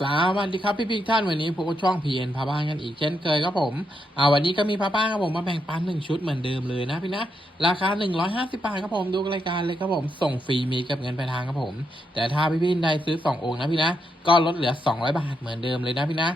สวัสดีครับพี่พิกท่านวันนี้พวกบช่องพีเอ็นพาบ้านกันอีกเช่นเคยครับผมอ่าวันนี้ก็มีพาบ้านครับผมมาแบ่งปันหนึ่งชุดเหมือนเดิมเลยนะพี่นะราคา 150 บาทครับผมดูรายการเลยครับผมส่งฟรีมีเก็บเงินไปลายทางครับผม แต่ถ้าพี่พี่ใดซื้อ 2 องค์นะพี่นะ ก็ลดเหลือ 200 บาทเหมือนเดิมเลยนะพี่นะ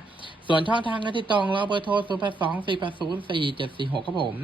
ส่วนช่องทางการติดต่อเราเบอร์โทร 0 8 2 4 8 0 4 7 4 6ครับผม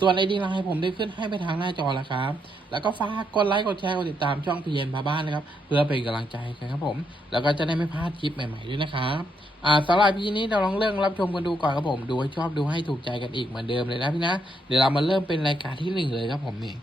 ส่วนไอดีไลน์ผมได้ขึ้นให้ไปทางหน้าจอแล้วครับ แล้วก็ฝากกดไลค์ กดแชร์ กดติดตามช่องพีเอ็นพาบ้านนะครับ เพื่อเป็นกำลังใจกันครับผม แล้วก็จะได้ไม่พลาดคลิปใหม่ๆด้วยนะครับอ่าสำหรับพีนี้เราลองเริ่มรับชมกันดูก่อนครับผม ดูให้ชอบดูให้ถูกใจกันอีกเหมือนเดิมเลยนะพี่นะ เดี๋ยวเรามาเริ่มเป็นรายการที่หนึ่งเลยครับผมนี่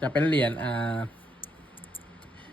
จะเป็นเหรียญอ่า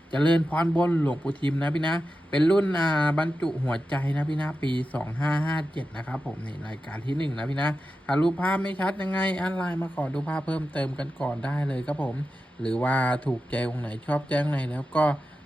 เจะเลื่อนพรบนหลวงปู่ทิมนะพี่นะ เป็นรุ่นอ่าบรรจุหัวใจนะพี่นะปีสองห้าห้าเจ็ดนะครับผมนี่รายการที่หนึ่งนะพี่นะถ้ารูปภาพไม่ชัดยังไงอันไลน์มาขอดูภาพเพิ่มเติมกันก่อนได้เลยครับผม หรือว่าถูกใจองไหนชอบแจ้งไหนแล้วก็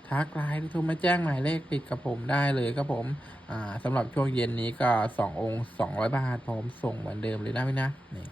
ทักไลน์โทรมาแจ้งหมายเลขปิดกับผมได้เลยครับผมอ่าสำหรับช่วงเย็นนี้ก็สององค์สองร้อยบาทผมส่งเหมือนเดิมเลยนะพี่นะนี่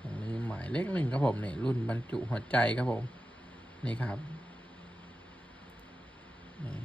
ตรงนี้หมายเลขหนึ่งครับผมนี่รุ่นบรรจุหัวใจครับผม นี่ครับนี่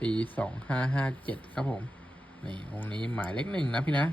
ปีสองห้าห้าเจ็ดครับผมนี่องค์นี้หมายเลขหนึ่งนะพี่นะ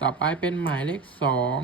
ต่อไปเป็นหมายเลขสอง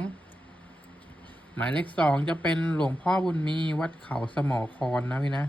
หมายเลขสองจะเป็นหลวงพ่อบุญมีวัดเขาสมอคอนนะพี่นะ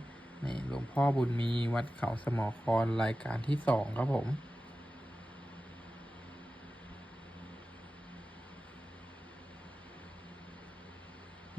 นี่หลวงพ่อบุญมีวัดเขาสมอคอนรายการที่สองครับผม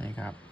นี่ครับ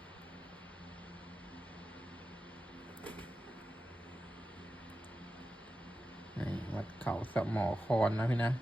วัดเขาสมอคอนนะพี่นะ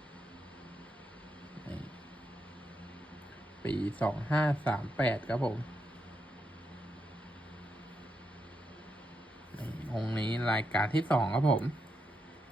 ปีสองห้าสามแปดครับผมองค์นี้รายการที่สองครับผม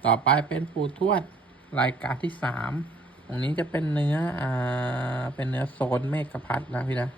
ต่อไปเป็นปูทวดรายการที่สามองค์นี้จะเป็นเนื้อ อ่า เป็นเนื้อโซนเมฆพัดนะพี่นะ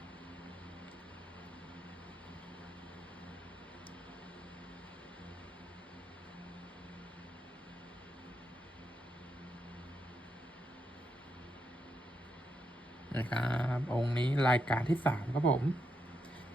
นะครับ องค์นี้รายการที่สามครับผม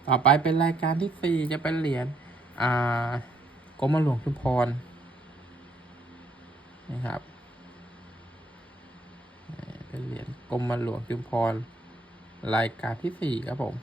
ต่อไปเป็นรายการที่สี่จะเป็นเหรียญอ่ากรมหลวงชุมพรนะครับ เป็นเหรียญกรมหลวงชุมพร รายการที่สี่ครับผม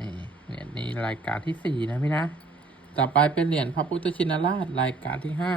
นี่เหรียญนี้รายการที่สี่นะพี่นะ ต่อไปเป็นเหรียญพระพุทธชินราชรายการที่ห้า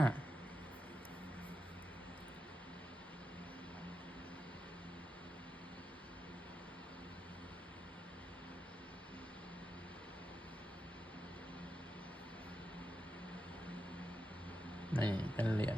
นี่เป็นเหรียญ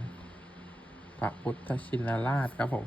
พระพุทธชินราชครับผม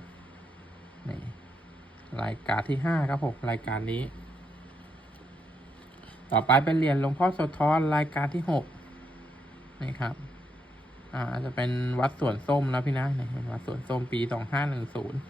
นี่รายการที่ห้าครับผมรายการนี้ ต่อไปเป็นเหรียญหลวงพ่อโสธรรายการที่หกนี่ครับ อ่าจะเป็นวัดสวนส้มแล้วพี่นะนี่วัดสวนส้มปีสองห้าหนึ่งศูนย์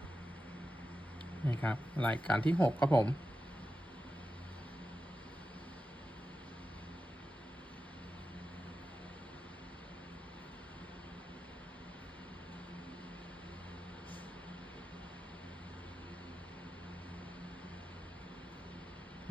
นี่ครับ รายการที่หกครับผม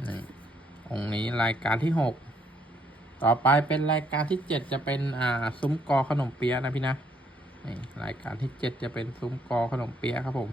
นี่องค์นี้ รายการที่หกต่อไปเป็นรายการที่เจ็ดจะเป็นอ่าซุ้มกอขนมเปี๊ยะนะพี่นะนี่รายการที่เจ็ดจะเป็นซุ้มกอขนมเปี๊ยะครับผม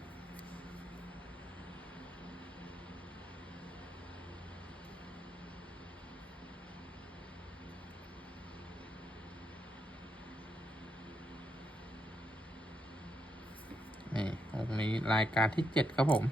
นี่องค์นี้รายการที่เจ็ดครับผม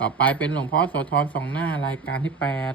ต่อไปเป็นหลวงพ่อโสธรสองหน้ารายการที่แปด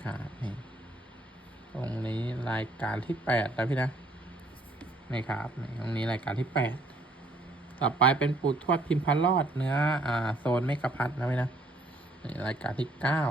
นี่ครับนี่ตรงนี้รายการที่แปดแล้วพี่นะนี่ครับนี่ตรงนี้รายการที่แปดต่อไปเป็นปูทวดพิมพ์พระรอดเนื้ออ่าโซนเมกะพัดนะพี่นะนี่รายการที่เก้า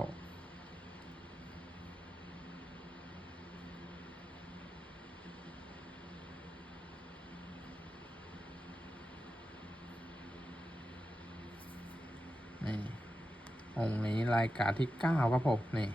องค์นี้รายการที่เก้าครับผมนี่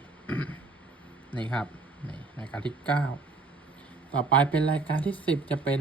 นี่ครับนี่รายการที่เก้าต่อไปเป็นรายการที่สิบจะเป็น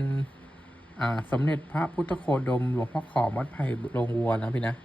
อ่าสมเด็จพระพุทธโคดมหลวงพ่อขอมวัดไผ่โรงวัวนะพี่นะ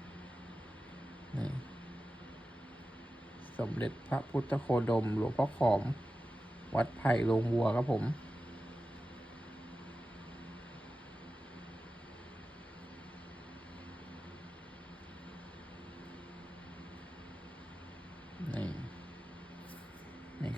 นี่สมเด็จพระพุทธโคดมหลวงพ่อขอมวัดไผ่โรงวัวครับผม นี่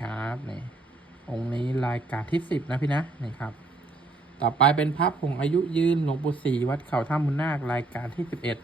ครับนี่องค์นี้รายการที่สิบนะพี่นะนี่ครับ ต่อไปเป็นพระผงอายุยืนหลวงปู่ศรีวัดเขาท่ามุนนาครายการที่สิบเอ็ด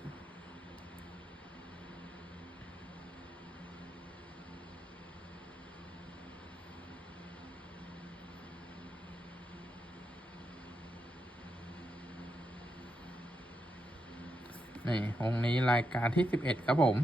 นี่องค์นี้รายการที่สิบเอ็ดครับผม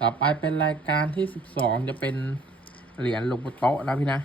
ต่อไปเป็นรายการที่สิบสองจะเป็น เหรียญลงปู่โต๊ะแล้วพี่นะ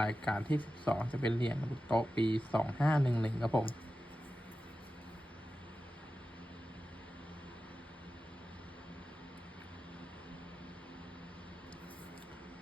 รายการที่สิบสองจะเป็นเหรียญหลงปู่โต๊ะปีสองห้าหนึ่งหนึ่งครับผม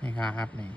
นี่ครับนี่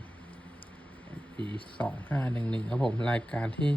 ปีสองห้าหนึ่งหนึ่งครับผมรายการที่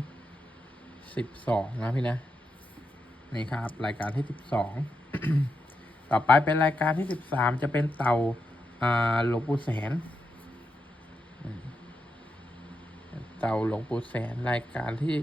สิบสองนะพี่นะนี่ครับ รายการที่สิบสองต่อไปเป็นรายการที่สิบสามจะเป็นเต่า หลวงปู่แสน เต่าหลวงปู่แสนรายการที่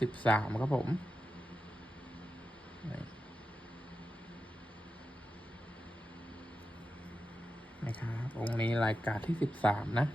สิบสามครับผมนี่นะครับองค์นี้รายการที่สิบสามนะ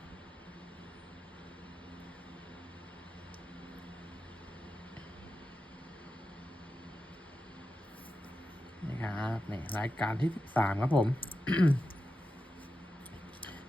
นี่ครับนี่รายการที่สิบสามครับผม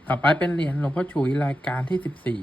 ต่อไปเป็นเหรียญหลวงพ่อฉุยรายการที่สิบสี่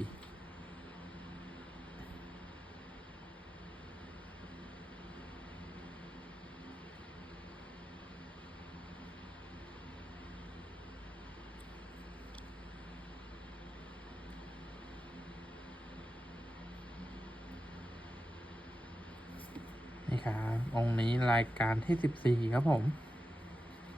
นี่ครับองค์นี้รายการที่สิบสี่ครับผม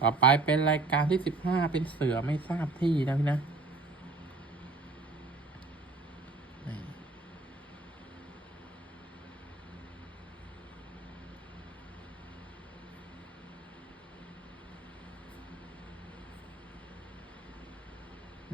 ต่อไปเป็นรายการที่สิบห้าเป็นเสือไม่ทราบที่นะพี่นะ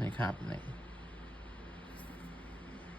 นี่ นี่ครับนี่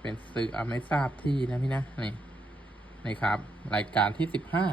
เป็นสือไม่ทราบที่นะพี่นะนี่นี่ครับ รายการที่สิบห้า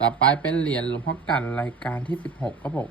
ต่อไปเป็นเหรียญหลวงพ่อกันรายการที่สิบหกครับผม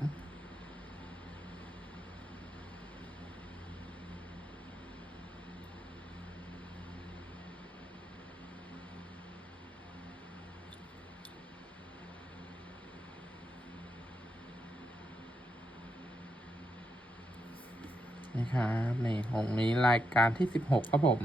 นี่ครับในี่องนี้รายการที่สิบหกครับผม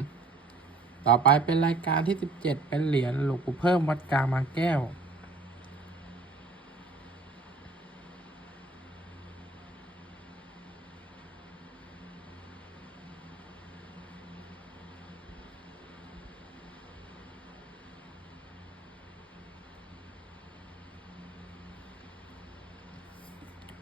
ต่อไปเป็นรายการที่สิบเจ็ดเป็นเหรียญหลวงปู่เพิ่มวัดกลางบาแก้ว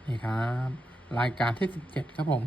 นี่ครับ รายการที่สิบเจ็ดครับผม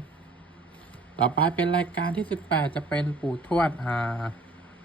ต่อไปเป็นรายการที่สิบแปดจะเป็นปู่ทวดอ่า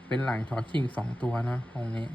เป็นหลังชอชิงสองตัวนะตรงนี้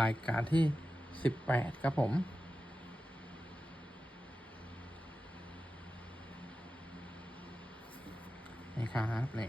รายการที่สิบแปดครับผม นี่ครับนี่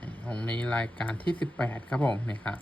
นี่ตรงนี้รายการที่สิบแปดครับผมนี่ครับ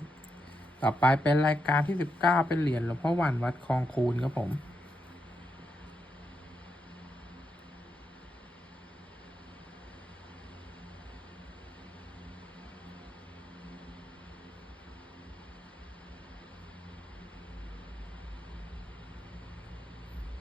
ต่อไปเป็นรายการที่สิบเก้าเป็นเหรียญหลวงพ่อหวันวัดคลองคูนครับผม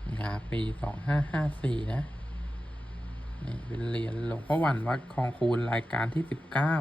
นะครับปีสองห้าห้าสี่นะ นี่เป็นเหรียญหลวงพ่อหวันวัดคลองคูนรายการที่สิบเก้า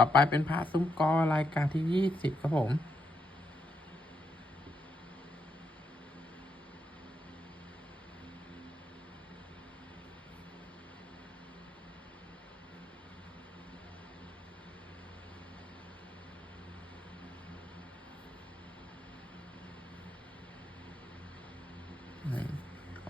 ต่อไปเป็นพระซุ้มกอรายการที่ยี่สิบครับผม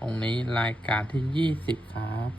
องค์นี้รายการที่ยี่สิบครับ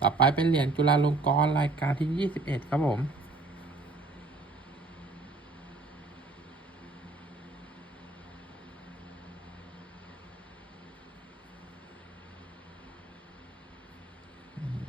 ต่อไปเป็นเหรียญจุฬาลงกรณ์รายการที่ยี่สิบเอ็ดครับผม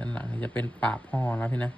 ด้านหลัง จะเป็นปาบพ่อแล้วพี่นะ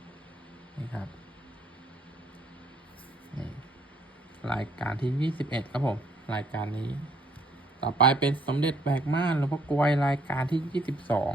นี่ครับนี่รายการที่ยี่สิบเอ็ดครับผม รายการนี้ ต่อไปเป็นสมเด็จแบกม่านหลวงพ่อกลวยรายการที่ยี่สิบสอง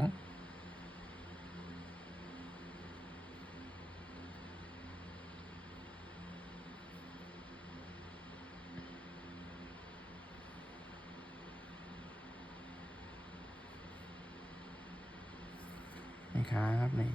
นี่ครับนี่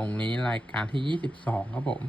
องค์นี้รายการที่ยี่สิบสองครับผม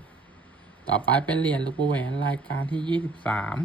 ต่อไปเป็นเหรียญลูกปแหวนรายการที่ยี่สิบสาม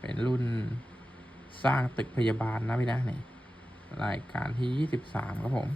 เป็นรุ่นสร้างตึกพยาบาลนะพี่นะนี่รายการที่ยี่สิบสามครับผม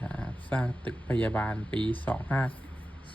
ครับ สร้างตึกพยาบาลปีสองห้า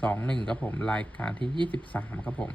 สองหนึ่งครับผมรายการที่ยี่สิบสามครับผม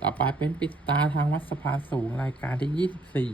ต่อไปเป็นปิดตาทางวัดสะพานสูงรายการที่ยี่สิบสี่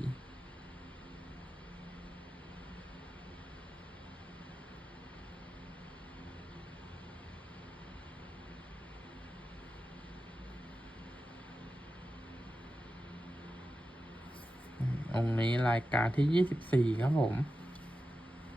องค์นี้รายการที่ยี่สิบสี่ครับผม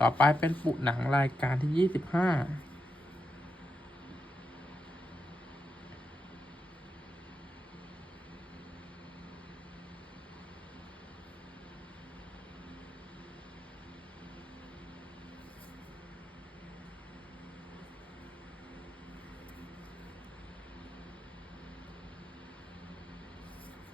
ต่อไปเป็นปุหนังรายการที่ยี่สิบห้า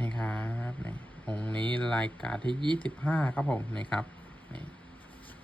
นี่ครับนี่องค์นี้รายการที่ยี่สิบห้าครับผมนี่ครับ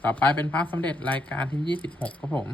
ต่อไปเป็นพระสมเด็จรายการที่ยี่สิบหกครับผม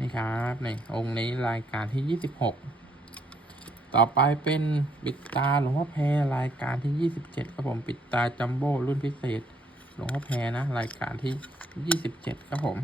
นี่ครับนี่องค์นี้รายการที่ยี่สิบหก ต่อไปเป็นปิดตาหลวงพ่อแพรรายการที่ยี่สิบเจ็ดครับผมปิดตาจัมโบ้รุ่นพิเศษ หลวงพ่อแพรนะ รายการที่ยี่สิบเจ็ดครับผม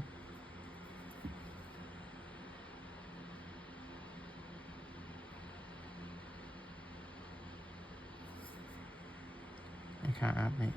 นะครับนี่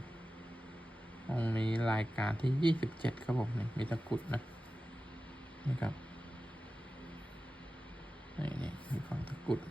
องค์นี้รายการที่ยี่สิบเจ็ดครับผมนี่มีตะกุดนะนี่ครับ นี่นี่มีฝั่งตะกรุด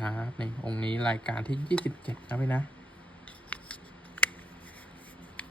ครับนี่องค์นี้รายการที่ยี่สิบเจ็ดนะพี่นะ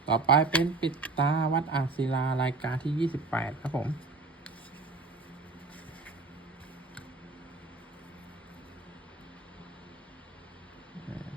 ต่อไปเป็นปิดตาวัดอ่างศิลารายการที่ยี่สิบแปดครับผม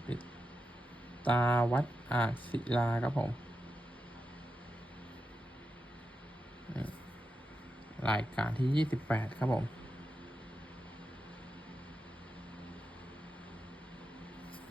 ปิดตาวัดอ่างศิลาครับผมรายการที่ยี่สิบแปดครับผม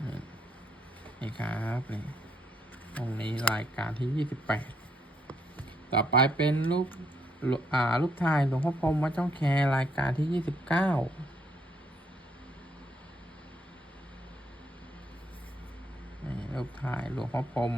นี่ นี่ครับนี่ตรงนี้รายการที่ยี่สิบแปดต่อไปเป็นรูปรูปอ่ารูปถ่ายหลวงพ่อพรมวัดจ้องแครายการที่ยี่สิบเก้านี่รูปถ่ายหลวงพ่อพรม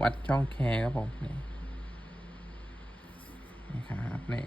วัดช่องแคครับผมนี่นี่ครับนี่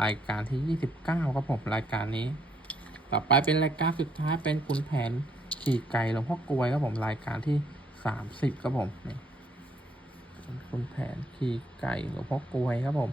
รายการที่ยี่สิบเก้าครับผม รายการนี้ ต่อไปเป็นรายการสุดท้ายเป็นขุนแผน ขี่ไก่หลวงพ่อกลวยครับผมรายการที่สามสิบครับผมนี่ขุนแผนขี่ไก่หลวงพ่อกลวยครับผม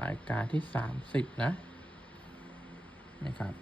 รายการที่สามสิบนะนี่ครับ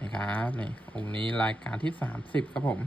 นะครับนี่องค์นี้รายการที่สามสิบครับผม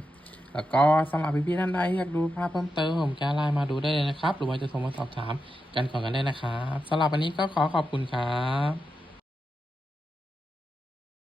แล้วก็สำหรับพี่ๆท่านใดที่อยากดูภาพเพิ่มเติมผมจะไลน์มาดูได้เลยนะครับ หรือว่าจะโทรมาสอบถามกันก่อนกันได้นะครับสำหรับวันนี้ก็ขอขอบคุณครับ